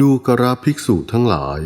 ดูกระภิกษุทั้งหลาย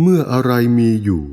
เมื่ออะไรมีอยู่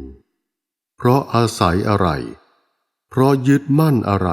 เพราะอาศัยอะไร เพราะยึดมั่นอะไร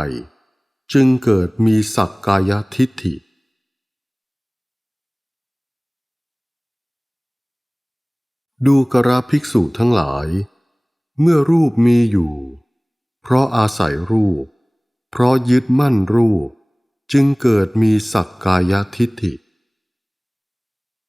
จึงเกิดมีสักกายทิฏฐิ ดูกระภิกษุทั้งหลาย เมื่อรูปมีอยู่ เพราะอาศัยรูป เพราะยึดมั่นรูป จึงเกิดมีสักกายทิฏฐิ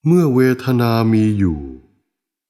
เมื่อเวทนามีอยู่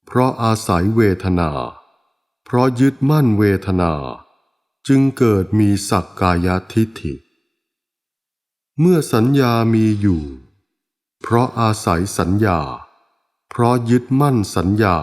เพราะอาศัยเวทนา เพราะยึดมั่นเวทนา จึงเกิดมีสักกายทิฏฐิ เมื่อสัญญามีอยู่ เพราะอาศัยสัญญา เพราะยึดมั่นสัญญา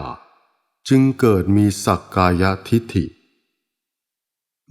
จึงเกิดมีสักกายทิฏฐิ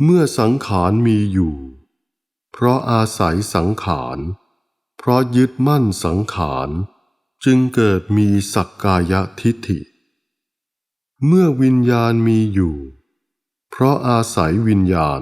เมื่อสังขารมีอยู่ เพราะอาศัยสังขาร เพราะยึดมั่นสังขาร จึงเกิดมีสักกายทิฏฐิ เมื่อวิญญาณมีอยู่ เพราะอาศัยวิญญาณ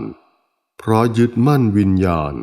เพราะยึดมั่นวิญญาณ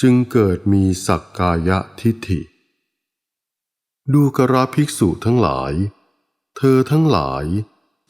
จึงเกิดมีสักกายทิฏฐิ ดูกระภิกษุทั้งหลาย เธอทั้งหลาย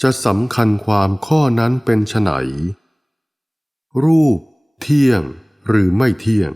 จะสำคัญความข้อนั้นเป็นไฉนรูปเที่ยงหรือไม่เที่ยง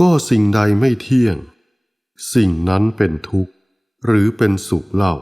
ก็สิ่งใดไม่เที่ยง สิ่งนั้นเป็นทุกข์ หรือเป็นสุขเล่า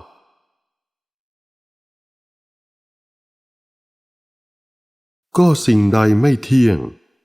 ก็สิ่งใดไม่เที่ยง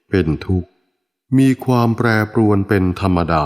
เป็นทุกข์ มีความแปรปรวนเป็นธรรมดา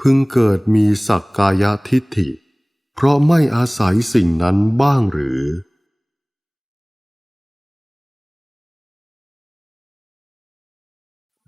พึงเกิดมีสักกายทิฏฐิ เพราะไม่อาศัยสิ่งนั้นบ้างหรือ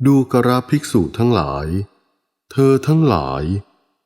ดูกระภิกษุทั้งหลาย เธอทั้งหลาย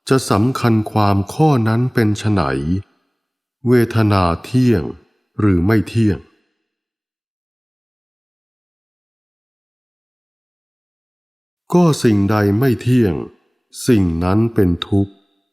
จะสำคัญความข้อนั้นเป็นไฉนเวทนาเที่ยงหรือไม่เที่ยง ก็สิ่งใดไม่เที่ยง สิ่งนั้นเป็นทุกข์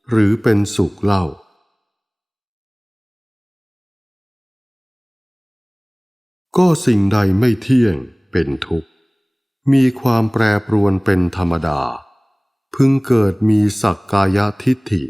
หรือเป็นสุขเล่า ก็สิ่งใดไม่เที่ยงเป็นทุกข์ มีความแปรปรวนเป็นธรรมดา พึงเกิดมีสักกายทิฏฐิ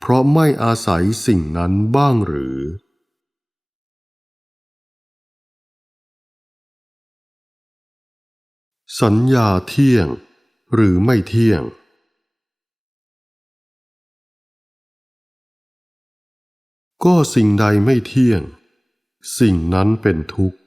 เพราะไม่อาศัยสิ่งนั้นบ้างหรือ สัญญาเที่ยงหรือไม่เที่ยง ก็สิ่งใดไม่เที่ยง สิ่งนั้นเป็นทุกข์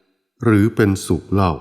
หรือเป็นสุขเล่า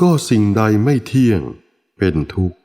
ก็สิ่งใดไม่เที่ยง เป็นทุกข์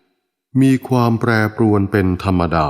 มีความแปรปรวนเป็นธรรมดา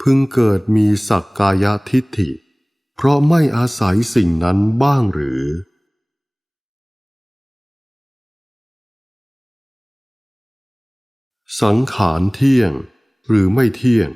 พึงเกิดมีสักกายทิฏฐิ เพราะไม่อาศัยสิ่งนั้นบ้างหรือ สังขารเที่ยงหรือไม่เที่ยง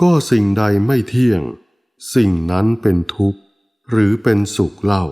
ก็สิ่งใดไม่เที่ยง สิ่งนั้นเป็นทุกข์ หรือเป็นสุขเล่า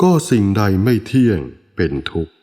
ก็สิ่งใดไม่เที่ยงเป็นทุกข์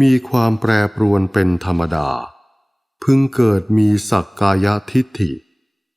มีความแปรปรวนเป็นธรรมดา พึงเกิดมีสักกายทิฏฐิ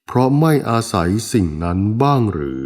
เพราะไม่อาศัยสิ่งนั้นบ้างหรือ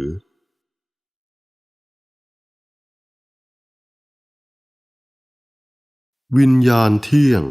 วิญญาณเที่ยง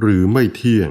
หรือไม่เที่ยง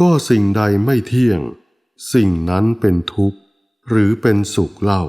ก็สิ่งใดไม่เที่ยง สิ่งนั้นเป็นทุกข์ หรือเป็นสุขเล่า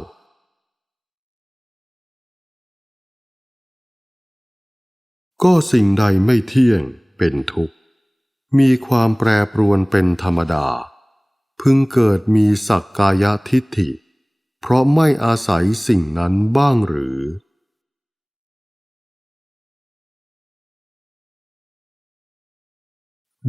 ก็สิ่งใดไม่เที่ยงเป็นทุกข์ มีความแปรปรวนเป็นธรรมดา พึงเกิดมีสักกายทิฏฐิ เพราะไม่อาศัยสิ่งนั้นบ้างหรือ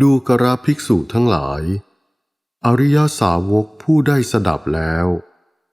ดูกระภิกษุทั้งหลาย อริยสาวกผู้ได้สดับแล้ว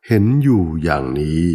เห็นอยู่อย่างนี้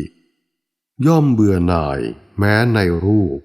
ย่อมเบื่อหน่ายแม้ในรูป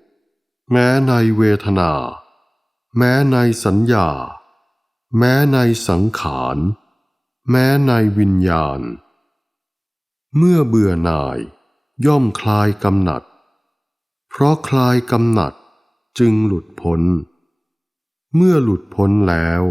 แม้ในเวทนา แม้ในสัญญา แม้ในสังขาร แม้ในวิญญาณ เมื่อเบื่อหน่าย ย่อมคลายกำหนัด เพราะคลายกำหนัดจึงหลุดพ้น เมื่อหลุดพ้นแล้ว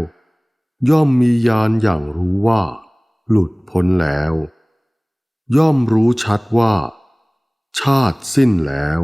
ย่อมมีญาณอย่างรู้ว่า หลุดพ้นแล้ว ย่อมรู้ชัดว่า ชาติสิ้นแล้ว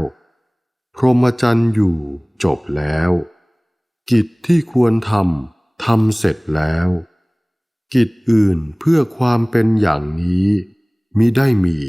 พรหมจรรย์อยู่จบแล้ว กิจที่ควรทำทำเสร็จแล้ว กิจอื่นเพื่อความเป็นอย่างนี้มิได้มี